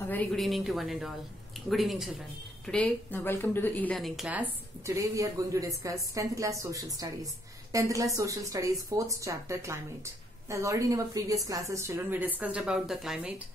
A very good evening to one and all. Good evening, children. Today, now welcome to the e-learning class. Today, we are going to discuss 10th class social studies. 10th class social studies, 4th chapter, climate. As already in our previous classes, children, we discussed about the climate.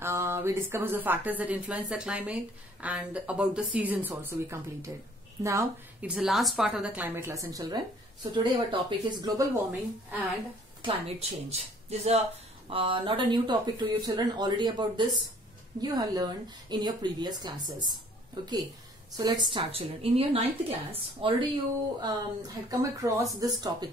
Uh, we discussed the factors that influence the climate and about the seasons also we completed. Now, it's the last part of the climate lesson, children. So, today our topic is global warming and climate change. This is a uh, not a new topic to you children. Already about this you have learned in your previous classes. Okay. So let's start children. In your ninth class, already you um, had come across this topic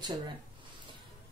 children.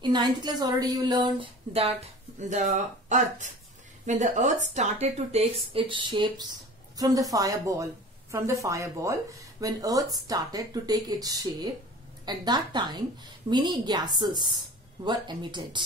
In ninth class already you learned that the earth, when the earth started to take its shapes from the fireball, from the fireball, when earth started to take its shape, at that time many gases were emitted.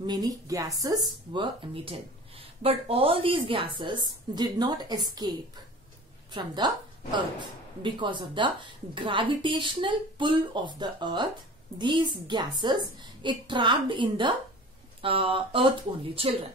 Many gases were emitted. But all these gases did not escape from the earth. Because of the gravitational pull of the earth these gases it trapped in the uh, earth only children.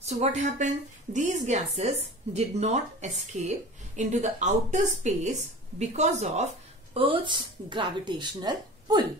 So what happened? These gases did not escape into the outer space because of earth's gravitational pull.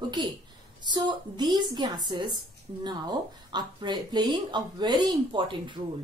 Okay. So these gases now are playing a very important role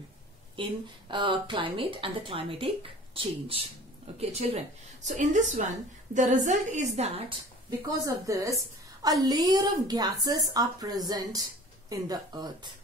in uh, climate and the climatic change. Okay children. So in this one the result is that because of this a layer of gases are present in the earth.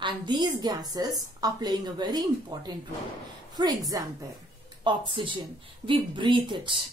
And these gases are playing a very important role. For example oxygen. We breathe it.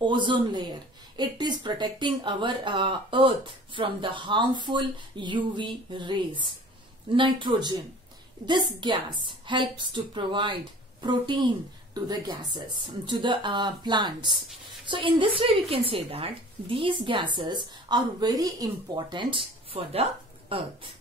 Ozone layer it is protecting our uh, earth from the harmful UV rays. Nitrogen. This gas helps to provide protein to the gases, to the uh, plants. So in this way we can say that these gases are very important for the earth.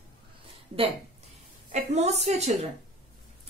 Then atmosphere children.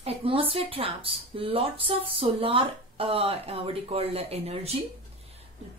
Atmosphere traps lots of solar uh, uh what do you call energy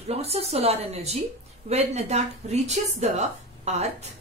lots of solar energy. When that reaches the earth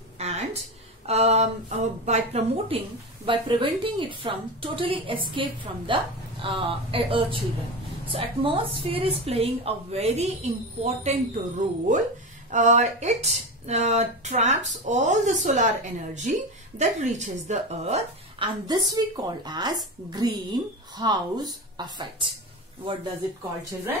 and um, uh, by promoting by preventing it from totally escape from the uh, earth children. So atmosphere is playing a very important role. Uh, it uh, traps all the solar energy that reaches the earth and this we call as greenhouse effect what does it call children?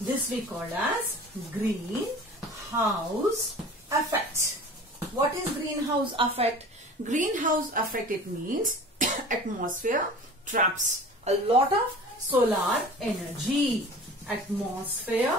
This we call as greenhouse effect. What is greenhouse effect? Greenhouse effect it means atmosphere traps a lot of solar energy. Atmosphere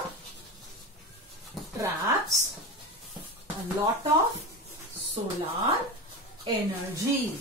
traps a lot of solar energy.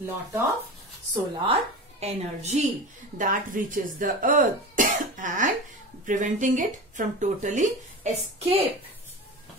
Lot of solar energy that reaches the earth and preventing it from totally escape.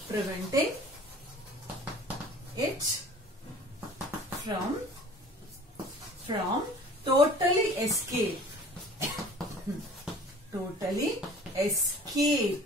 Preventing it from from totally escape. Totally escape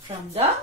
from the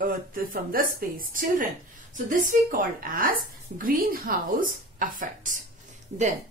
earth from the space. Children. So this we call as greenhouse effect. Then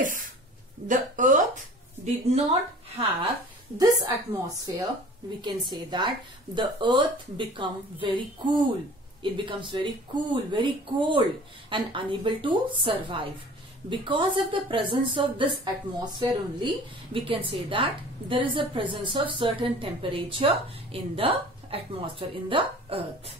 if the earth did not have this atmosphere we can say that the earth become very cool. It becomes very cool very cold and unable to survive. Because of the presence of this atmosphere only we can say that there is a presence of certain temperature in the atmosphere in the earth.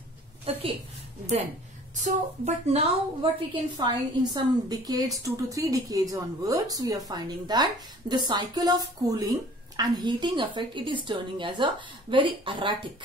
Okay then so, but now what we can find in some decades, two to three decades onwards, we are finding that the cycle of cooling and heating effect, it is turning as a very erratic.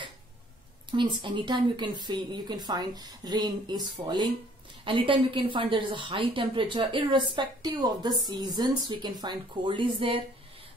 Means anytime you can feel, you can find rain is falling. Anytime you can find there is a high temperature, irrespective of the seasons, we can find cold is there.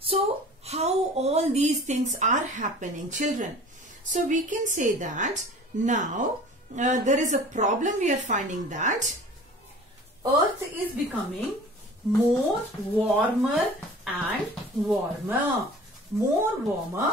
So, how all these things are happening, children? So, we can say that now uh, there is a problem. We are finding that earth is becoming more warmer and warmer. More warmer.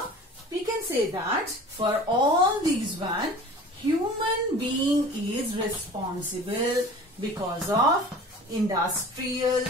We can say that for all these one human being is responsible because of industrial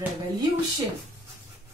revolution.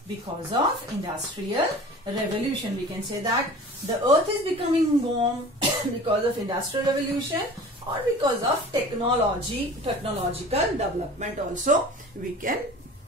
Because of industrial revolution. We can say that the earth is becoming warm because of industrial revolution or because of technology, technological development also we can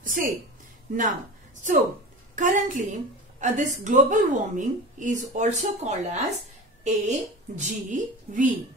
say. Now, so currently uh, this global warming is also called as AGV.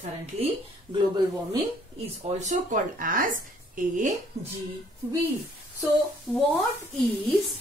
Currently, global warming is also called as AGV. So, what is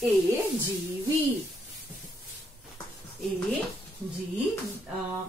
AGV? AG, uh,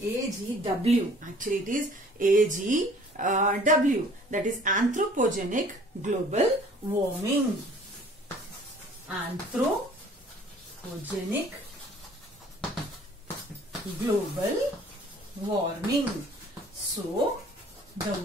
AGW. Actually, it is AGW. That is anthropogenic global warming. Anthropogenic global warming. So, the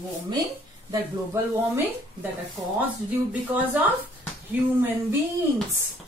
warming, the global warming that are caused due because of human beings.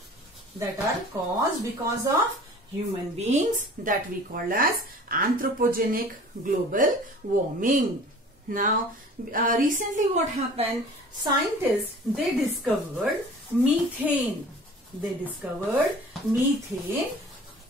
That are caused because of human beings that we call as anthropogenic global warming. Now, uh, recently what happened, scientists, they discovered methane. They discovered methane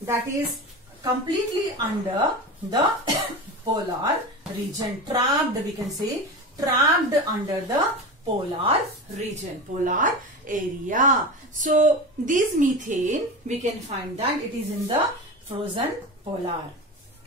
that is completely under the polar region. Trapped, we can say, trapped under the polar region, polar area. So, this methane, we can find that it is in the frozen polar.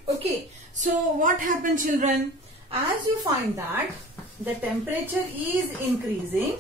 Okay, so what happened children? As you find that the temperature is increasing,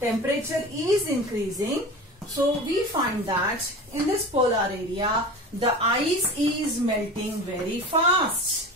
temperature is increasing, so we find that in this polar area, the ice is melting very fast.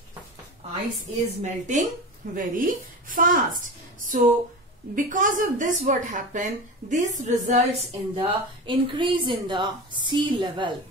Ice is melting very fast. So because of this what happened, this results in the increase in the sea level,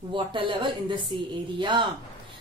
water level in the sea area.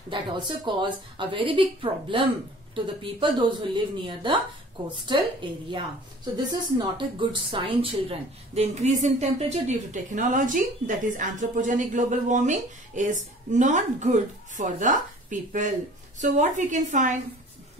That also cause a very big problem to the people, those who live near the coastal area. So this is not a good sign children. The increase in temperature due to technology that is anthropogenic global warming is not good for the people. So what we can find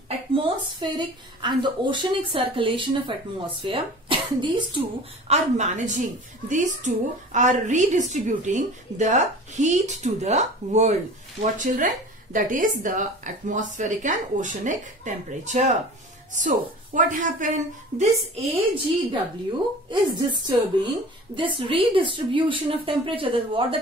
atmospheric and the oceanic circulation of atmosphere these two are managing these two are redistributing the heat to the world. What children? That is the atmospheric and oceanic temperature. So what happened? This AGW is disturbing this redistribution of temperature. That what the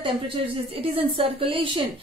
temperature is it is in circulation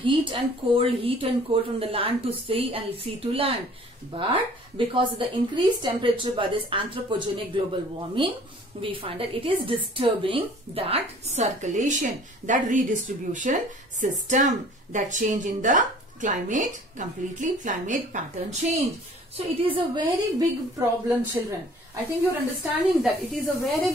heat and cold, heat and cold from the land to sea and sea to land. But because of the increased temperature by this anthropogenic global warming, we find that it is disturbing that circulation, that redistribution system, that change in the climate, completely climate pattern change. So it is a very big problem children. I think you're understanding that it is a very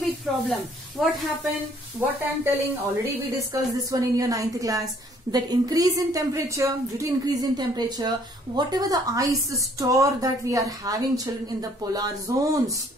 big problem. What happened? What I'm telling, already we discussed this one in your ninth class that increase in temperature, due to increase in temperature, whatever the ice store that we are having children in the polar zones,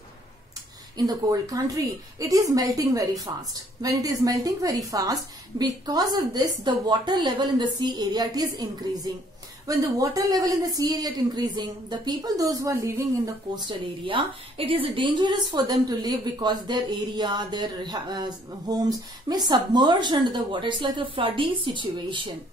in the cold country, it is melting very fast. When it is melting very fast, because of this, the water level in the sea area, it is increasing. When the water level in the sea area is increasing, the people, those who are living in the coastal area, it is dangerous for them to live because their area, their uh, homes may submerge under the water. It's like a floody situation.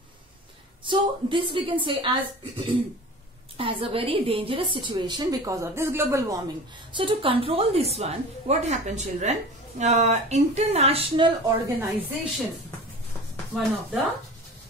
So this we can say as as a very dangerous situation because of this global warming. So to control this one, what happened children? Uh, international organization, one of the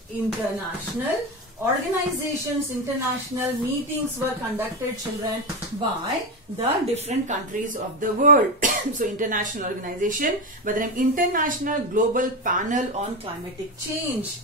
international organizations, international meetings were conducted children by the different countries of the world. so international organization by the name International Global Panel on Climatic Change.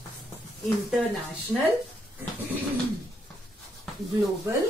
International Global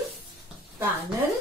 Panel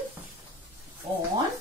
on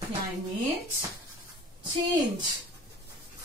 Climate Change.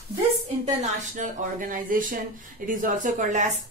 This international organization, it is also called as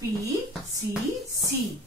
IPCC.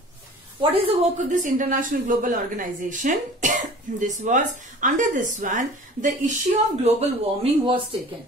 What is the work of this international global organization? this was, under this one, the issue of global warming was taken.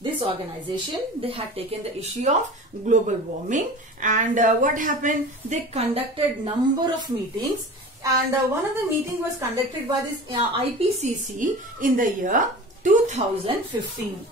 This organization, they had taken the issue of global warming and uh, what happened? They conducted number of meetings and uh, one of the meeting was conducted by this uh, IPCC in the year 2015.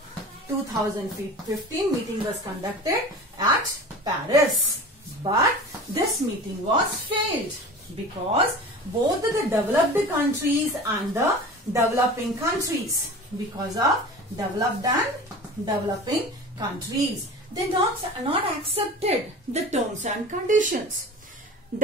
2015 meeting was conducted at Paris. But this meeting was failed because both the developed countries and the developing countries because of developed and developing countries they not not accepted the terms and conditions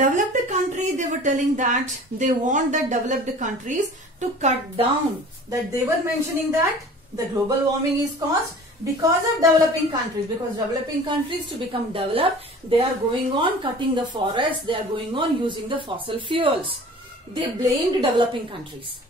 developed country they were telling that they want the developed countries to cut down that they were mentioning that the global warming is caused because of developing countries because developing countries to become developed they are going on cutting the forests they are going on using the fossil fuels. They blamed developing countries.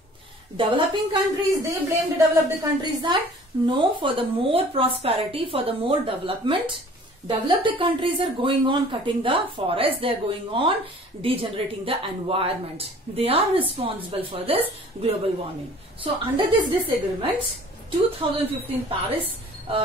Developing countries they blamed the developed countries that no for the more prosperity for the more development developed countries are going on cutting the forest they are going on degenerating the environment. They are responsible for this global warming. So under this disagreement 2015 paris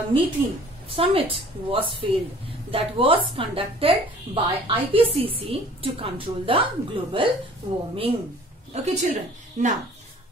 meeting summit was failed that was conducted by IPCC to control the global warming. Okay children. Now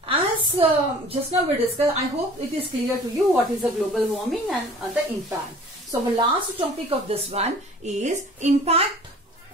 as uh, just now we discussed, I hope it is clear to you what is the global warming and uh, the impact. So the last topic of this one is impact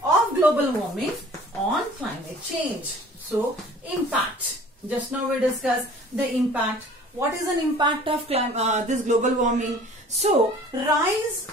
of global warming on climate change. So impact. Just now we discussed the impact what is an impact of uh, this global warming? So, rise,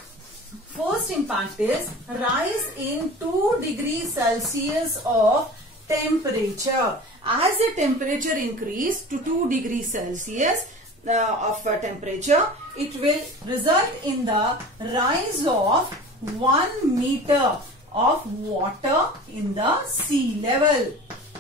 first impact is rise in 2 degrees Celsius of temperature. As the temperature increase to 2 degrees Celsius uh, of uh, temperature, it will result in the rise of 1 meter of water in the sea level.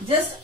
Just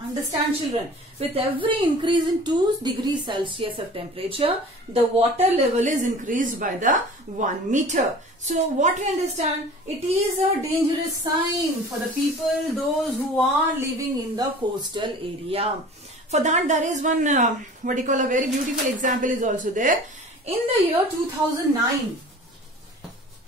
understand children with every increase in 2 degrees Celsius of temperature, the water level is increased by the 1 meter. So what we understand? It is a dangerous sign for the people, those who are living in the coastal area. For that there is one, uh, what you call a very beautiful example is also there. In the year 2009,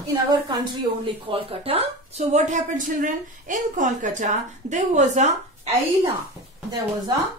in our country only Kolkata. So what happened children? In Kolkata, there was a Aila. There was a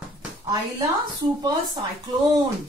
Aila super cyclone.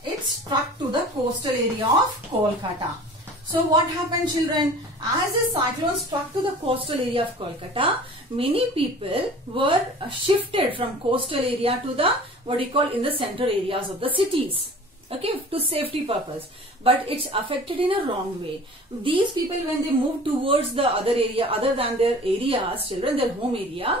It struck to the coastal area of Kolkata. So what happened children? As the cyclone struck to the coastal area of Kolkata, many people were uh, shifted from coastal area to the what you call in the center areas of the cities okay to safety purpose but it's affected in a wrong way these people when they move towards the other area other than their areas children their home area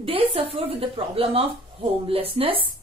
they suffered with the problem of homelessness,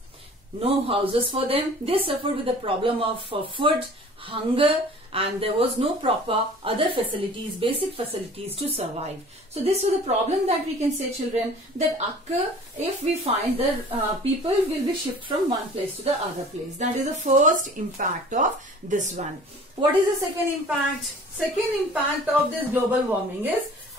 no houses for them. They suffered with the problem of uh, food, hunger, and there was no proper other facilities, basic facilities to survive. So this was the problem that we can say children that occur if we find that uh, people will be shifted from one place to the other place. That is the first impact of this one. What is the second impact? Second impact of this global warming is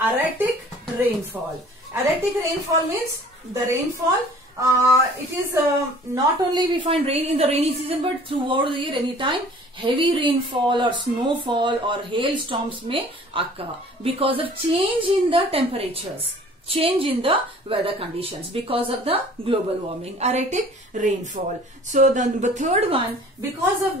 erratic rainfall. Erratic rainfall means the rainfall uh, it is uh, not only we find rain in the rainy season but throughout the year anytime heavy rainfall or snowfall or hailstorms may occur because of change in the temperatures change in the weather conditions because of the global warming erratic rainfall. So the, the third one because of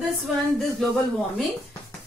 this one this global warming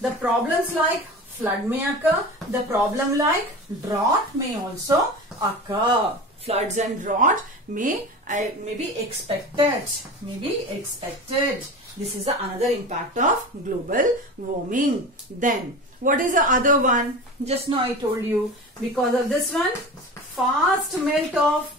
the problems like flood may occur. The problem like drought may also occur. Floods and drought may uh, may be expected may be expected. This is the another impact of global warming. Then what is the other one? Just now i told you because of this one fast melt of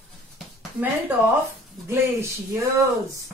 melt of glaciers.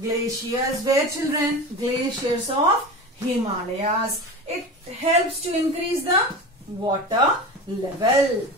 Glaciers where children? Glaciers of himalayas it helps to increase the water level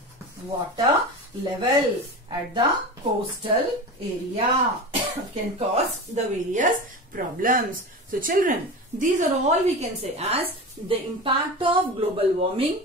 water level at the coastal area can cause the various problems. So children, these are all we can say as the impact of global warming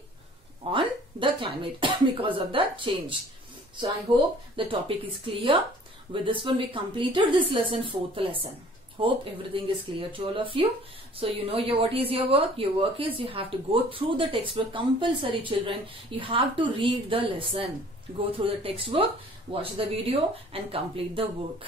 on the climate because of the change. So I hope the topic is clear. With this one we completed this lesson, fourth lesson. Hope everything is clear to all of you. So you know your what is your work? Your work is you have to go through the textbook compulsory children. You have to read the lesson go through the textbook, watch the video and complete the work.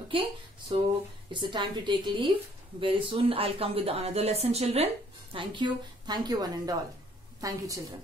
Okay, so it's the time to take leave. Very soon I'll come with another lesson children. Thank you. Thank you one and all. Thank you children.